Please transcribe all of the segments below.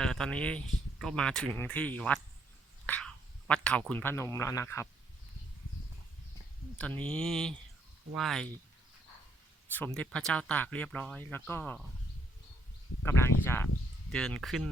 ออตอนนี้ก็มาถึงที่วัดวัดเขาขุนพนมแล้วนะครับ ตอนนี้ไหว้สมเด็จพระเจ้าตากเรียบร้อย แล้วก็กำลังจะเดินขึ้น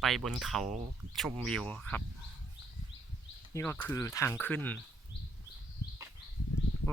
ไปบนเขาชมวิวครับ นี่ก็คือทางขึ้น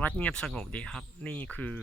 วัดเงียบสงบดีครับ นี่คือ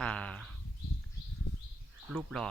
อรูปหล่อ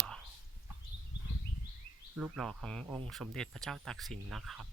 รูปหล่อขององค์สมเด็จพระเจ้าตากสินนะครับ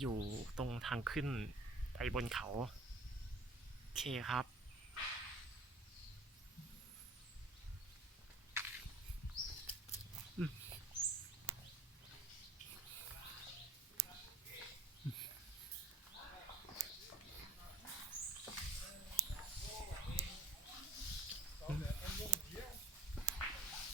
อยู่ตรงทางขึ้นไปบนเขา โอเคครับ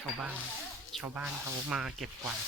ชาวบ้าน ชาวบ้านเขามาเก็บกวาด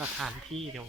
สถานที่เดี๋ยว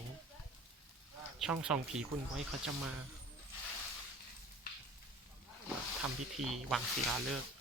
ช่องส่องผีคุณไว้เขาจะมาทำพิธีวางศิลาฤกษ์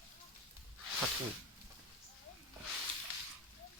พระถูก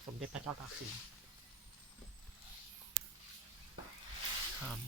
สมเด็จพระเจ้าตากสินครับ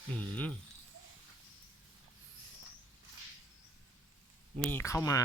อืม นี่เข้ามา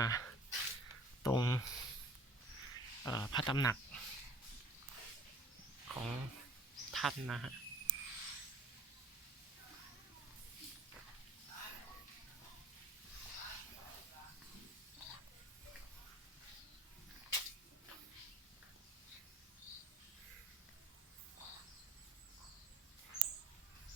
ตรงพระตำหนักของท่านนะฮะ